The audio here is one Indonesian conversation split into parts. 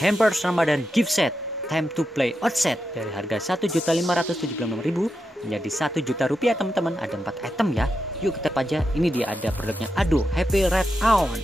Hampers Ramadan gift set. Time to play outset dari harga 1.576.000 menjadi 1 juta rupiah teman-teman. Ada 4 item ya. Yuk kita aja ini dia ada produknya. Aduh happy red on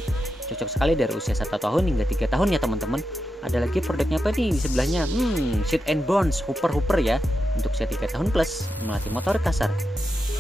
cocok sekali dari usia 1 tahun hingga 3 tahun ya teman-teman. Ada lagi produknya apa nih di sebelahnya? Hmm sit and bones. Hooper hooper ya. Untuk usia 3 tahun plus melatih motor kasar.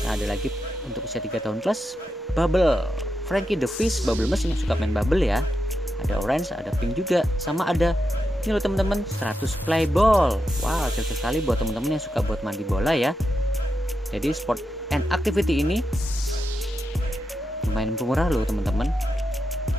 Nah ada lagi untuk usia 3 tahun plus bubble. Frankie the Fish bubble mesin yang suka main bubble ya ada orange ada pink juga. Sama ada ini loh teman-teman 100 play ball. Wow cocok sekali buat teman-teman yang suka buat mandi bola ya. Jadi sport and activity ini lumayan murah loh teman-teman.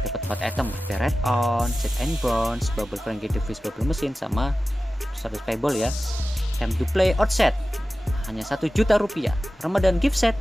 Dapat 4 item ada red on set and bounce bubble frankie device bubble mesin sama 100 play ball ya. Time to play outset hanya 1 juta rupiah. Ramadan gift set